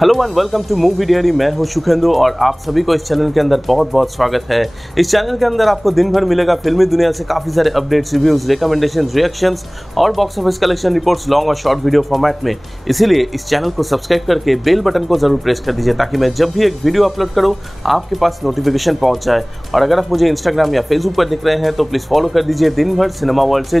Hello and welcome to movie diary मैं हूँ सुखेंदु और आप सभी को इस चैनल के अंदर बहुत बहुत स्वागत है। इस चैनल के अंदर आपको दिन भर मिलेगा फिल्मी दुनिया से काफ़ी सारे अपडेट्स रिव्यूज़ रिकमेंडेशन रिएक्शंस और box office collection reports long और शॉर्ट वीडियो फॉर्मेट में। इसीलिए इस चैनल को सब्सक्राइब करके बेल बटन को ज़रूर प्रेस कर दीजिए ताकि मैं जब भी एक वीडियो अपलोड करूँ, आपके पास नोटिफिकेशन पहुँच जाए। और अगर आप मुझे इंस्टाग्राम या फेसबुक पर दिख रहे हैं तो प्लीज़ फॉलो कर दीजिए दिन भर सिनेमा वर्ल्ड से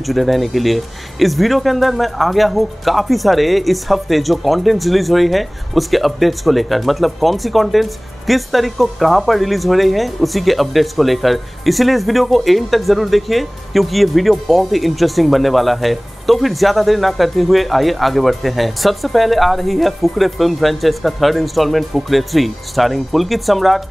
जुड़े रहने के लिए। इस वीडियो के अंदर मैं आ गया हूँ काफ़ी सारे इस हफ़्ते जो कॉन्टेंट्स रिलीज़ हुई है, उसके अपडेट्स को लेकर। मतलब कौन सी कंटेंट्स किस तारीख को कहाँ पर रिलीज़ हो रही है, उसी के अपडेट्स को लेकर। इसीलिए इस वीडियो को एंड तक ज़रूर देखिए, क्योंकि ये वीडियो बहुत ही इंटरेस्टिंग बनने वाला है। तो फिर ज़्यादा देर ना करते हुए आइए, आगे बढ़ते हैं। सबसे पहले आ रही है फुकरे फ़िल्म फ्रेंचाइज का third installment Fukrey three starring Pulkit Samrat,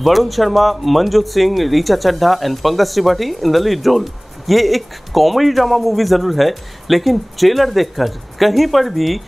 Varun Sharma, Manjot Singh, Richa Chadha and Pankaj Tripathi in the lead role ये एक कॉमेडी ड्रामा मूवी ज़रूर है, लेकिन ट्रेलर देखकर कहीं पर भी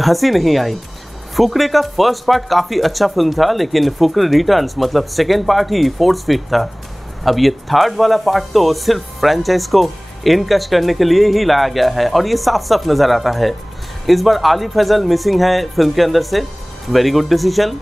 हँसी नहीं आई। फुकरे का फ़र्स्ट पार्ट काफ़ी अच्छा फ़िल्म था, लेकिन फुकरे रिटर्न्स मतलब सेकेंड पार्ट ही फोर्थ फिट था। अब ये थर्ड वाला पार्ट तो सिर्फ़ फ्रेंचाइज को इनकश करने के लिए ही लाया गया है, और ये साफ़ साफ़ नज़र आता है। इस बार आली फैजल मिसिंग है फ़िल्म के अंदर से। वेरी गुड डिसीज़न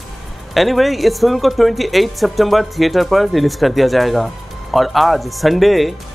एनीवे इस फ़िल्म को 28 सितंबर थिएटर पर रिलीज़ कर दिया जाएगा, और आज संडे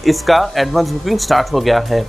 इसका एडवांस बुकिंग स्टार्ट हो गया है।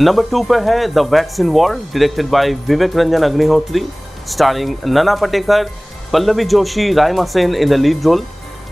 नंबर टू पर है the vaccine war directed by Vivek Ranjan Agnihotri starring Nana Patekar Pallavi Joshi Raima Sen in the lead role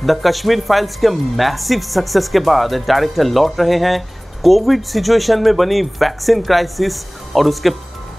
the Kashmir files के मैसिव सक्सेस के बाद डायरेक्टर लौट रहे हैं। कोविड सिचुएशन में बनी वैक्सीन क्राइसिस और उसके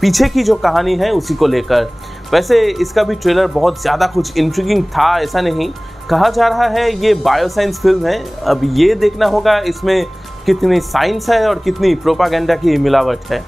पीछे की जो कहानी है, उसी को लेकर। वैसे इसका भी ट्रेलर बहुत ज़्यादा कुछ इंट्रिगिंग था, ऐसा नहीं। कहा जा रहा है, ये बायोसाइंस फ़िल्म है। अब ये देखना होगा, इसमें कितनी साइंस है और कितनी प्रोपागेंडा की मिलावट है।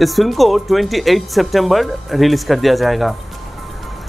इस फ़िल्म को 28 सितंबर रिलीज़ कर दिया जाएगा।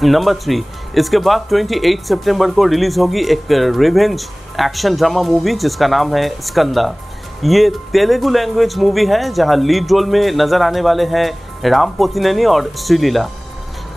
नंबर थ्री, इसके बाद 28 सितंबर को रिलीज़ होगी एक रिवेंज एक्शन ड्रामा मूवी, जिसका नाम है स्कंदा। ये तेलुगु लैंग्वेज मूवी है, जहाँ लीड रोल में नज़र आने वाले हैं राम पोतिननी और श्रीलीला।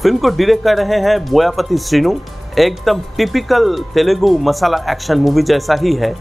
फ़िल्म को डायरेक्ट कर रहे हैं बोयापति श्रीनु, एकदम typical Telugu masala action movie जैसा ही है।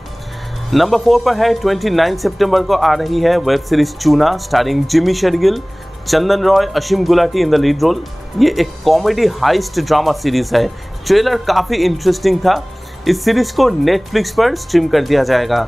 नंबर फोर पर है 29 सितंबर को आ रही है web series Choona starring Jimmy Shergill Chandan Roy, Ashim Gulati in the lead role ये एक कॉमेडी हाइस्ट ड्रामा सीरीज़ है। ट्रेलर काफ़ी इंटरेस्टिंग था। इस सीरीज़ को नेटफ्लिक्स पर स्ट्रीम कर दिया जाएगा।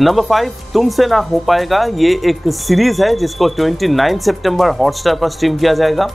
नंबर फाइव तुमसे ना हो पाएगा, ये एक सीरीज़ है जिसको 29 सितंबर हॉटस्टार पर स्ट्रीम किया जाएगा।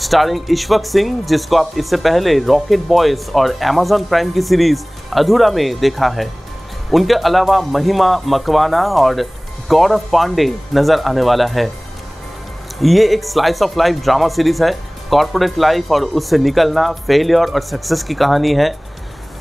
स्टारिंग ईश्वक सिंह जिसको आप इससे पहले रॉकेट बॉयज़ और अमेजॉन प्राइम की सीरीज़ अधूरा में देखा है। उनके अलावा महिमा मकवाना और गौरव पांडे नज़र आने वाला है। ये एक slice of life drama series है। कॉरपोरेट लाइफ और उससे निकलना फेलियर और सक्सेस की कहानी है।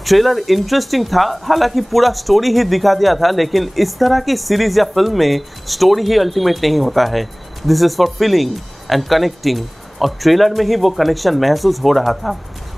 ट्रेलर इंटरेस्टिंग था, हालाँकि पूरा स्टोरी ही दिखा दिया था, लेकिन इस तरह की सीरीज़ या फ़िल्म में स्टोरी ही अल्टीमेट नहीं होता है। This is for feeling and connecting और ट्रेलर में ही वो कनेक्शन महसूस हो रहा था।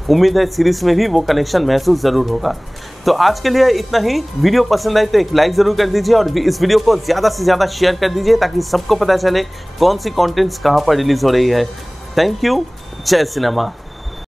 उम्मीद है सीरीज़ में भी वो कनेक्शन महसूस ज़रूर होगा। तो आज के लिए इतना ही। वीडियो पसंद आए तो एक लाइक ज़रूर कर दीजिए और इस वीडियो को ज़्यादा से ज़्यादा शेयर कर दीजिए ताकि सबको पता चले कौन सी कॉन्टेंट्स कहाँ पर रिलीज़ हो रही है। Thank you Jai cinema.